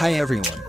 Hi everyone.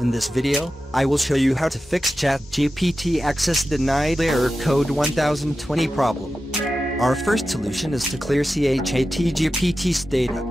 In this video, I will show you how to fix ChatGPT Access Denied Error Code 1020 problem. Our first solution is to clear ChatGPT's data.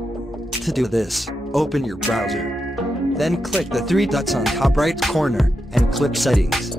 To do this, open your browser. Then click the three dots on top right corner, and click Settings.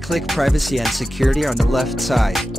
Click Privacy and Security on the left side.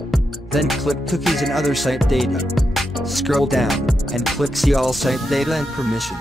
Then click Cookies and Other Site Data. Scroll down, and click See All Site Data and Permissions.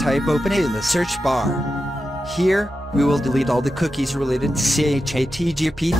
Type OpenAI in the search bar. Here, we will delete all the cookies related to ChatGPT.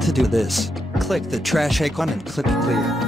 To do this, click the trash icon and click Clear.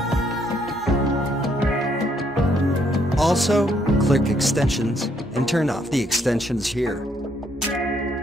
Also, click Extensions, and turn off the extensions here.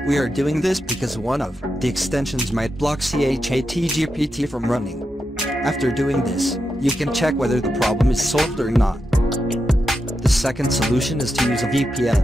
We are doing this because one of the extensions might block ChatGPT from running. After doing this, you can check whether the problem is solved or not. The second solution is to use a VPN.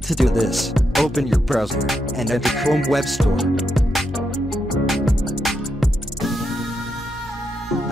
To do this, open your browser and enter Chrome Web Store.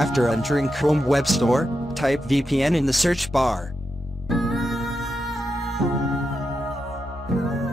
After entering Chrome Web Store, type VPN in the search bar.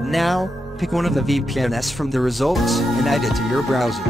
Now, pick one of the VPNs from the results and add it to your browser.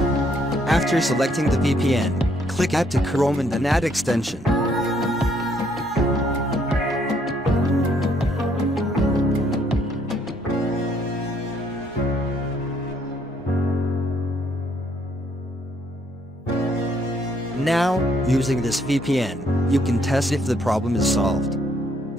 After selecting the VPN, click Add to Chrome and then add extension. Now, using this VPN, you can test if the problem is solved.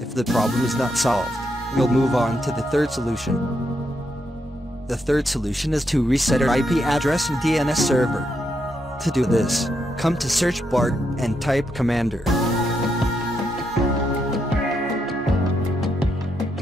If the problem is not solved, we'll move on to the third solution. The third solution is to reset our IP address and DNS server. To do this, come to search bar and type commander.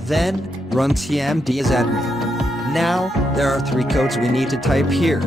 Then, run cmd as admin. Now, there are three codes we need to type here.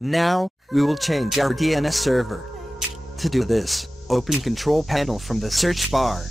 Now, we will change our DNS server. To do this, open Control Panel from the search bar.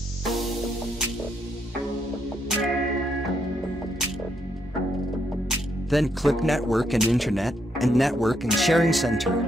Then click Network and Internet, and Network and Sharing Center.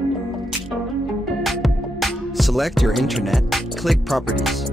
Select your Internet, click Properties.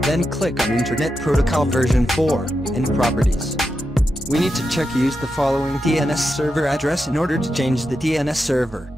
Then click on Internet Protocol version 4, in Properties. We need to check use the following DNS server address in order to change the DNS server.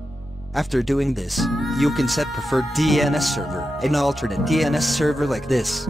After doing this, you can set preferred DNS server, an alternate DNS server like this.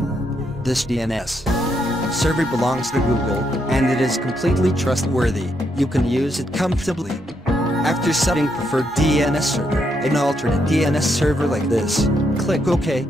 This DNS server belongs to Google, and it is completely trustworthy. You can use it comfortably. After setting preferred DNS server, an alternate DNS server like this, click OK.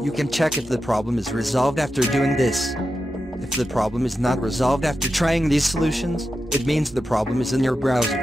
You can check if the problem is resolved after doing this. If the problem is not resolved after trying these solutions, it means the problem is in your browser.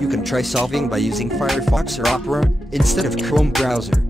You can try solving by using Firefox or Opera, instead of Chrome browser.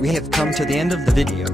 We have come to the end of the video.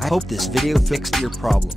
I hope this video fixed your problem.